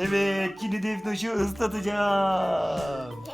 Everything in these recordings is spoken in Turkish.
Evet, şimdi Defnoş'u ıslatacağım.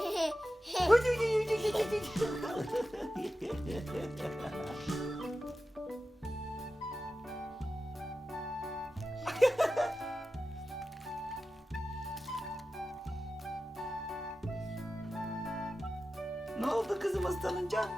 ne oldu kızım ıslanınca?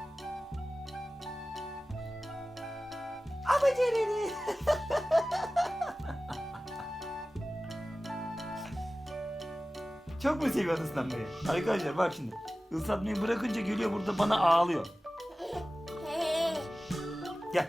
Ama Ceren'i. Çok mu seviyorsun ıslanmayı? Arkadaşlar bak şimdi. Islatmayı bırakınca geliyor burada bana ağlıyor. Gel.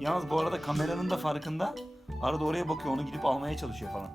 Yalnız bu arada kameranın da farkında. Arada oraya bakıyor onu gidip almaya çalışıyor falan.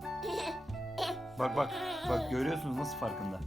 Bak bak bak görüyorsunuz nasıl farkında.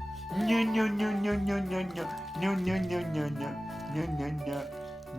Nyo nyo nyo nyo nyo nyo. Nyo nyo nyo nyo nyo. Nyo nyo nyo.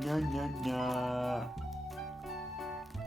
Nyo nyo nyo.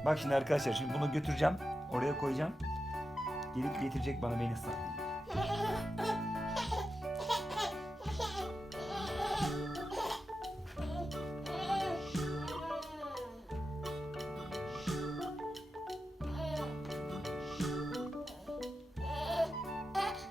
Bak şimdi arkadaşlar şimdi bunu götüreceğim. Oraya koyacağım. Gelip getirecek bana beni ıslatmayı.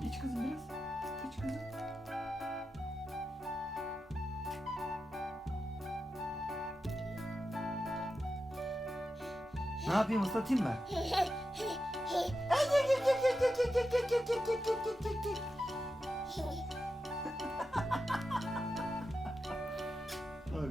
İç kızım biraz. İç kızım. Ne yapayım ıslatayım mı?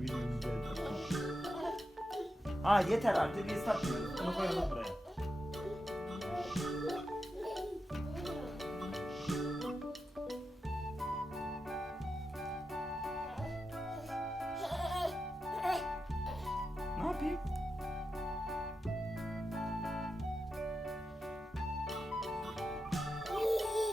Güzel tatlım. Aa yeter artık ıslatmıyoruz. Bunu koyalım buraya.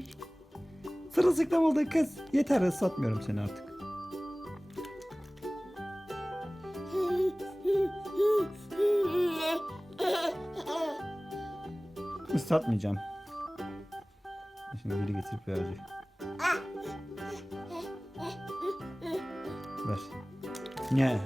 Devnoş. Sırılsıklam oldu kız. Yeter ıslatmıyorum seni artık. Islatmayacağım. Şimdi geri getirip verecek. Ver. Ne?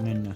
Ne ne?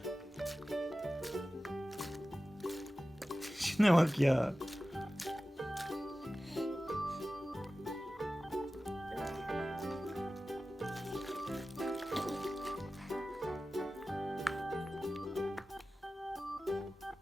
Şuna bak ya.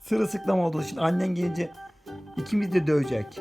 Sırılsıklam oldu. Şimdi annen gelince ikimiz de dövecek.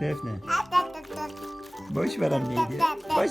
Defne. Boş ver anneydi. Boş,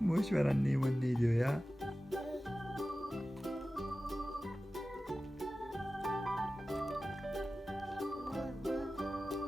boş ver anneyim anneyi diyor ya.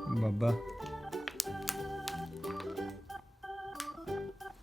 Baba.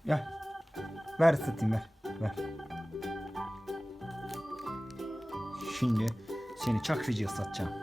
Gel. Ver satayım ver. Ver. Şimdi seni çak feci ıslatacağım.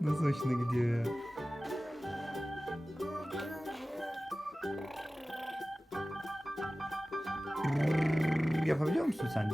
Nasıl hoşuna gidiyor ya? Yapabiliyor musun sen?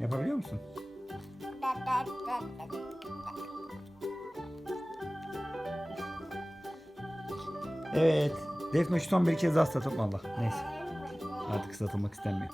Yapabiliyor musun? Evet. Defne şu son bir kez daha ıslatıp valla. Neyse. Artık ıslatılmak istemiyor.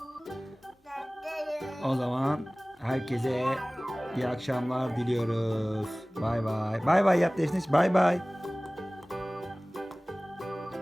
O zaman herkese iyi akşamlar diliyoruz. Bay bay. Bay bay yap Defne. Bay bay.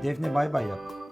Defne bay bay yap.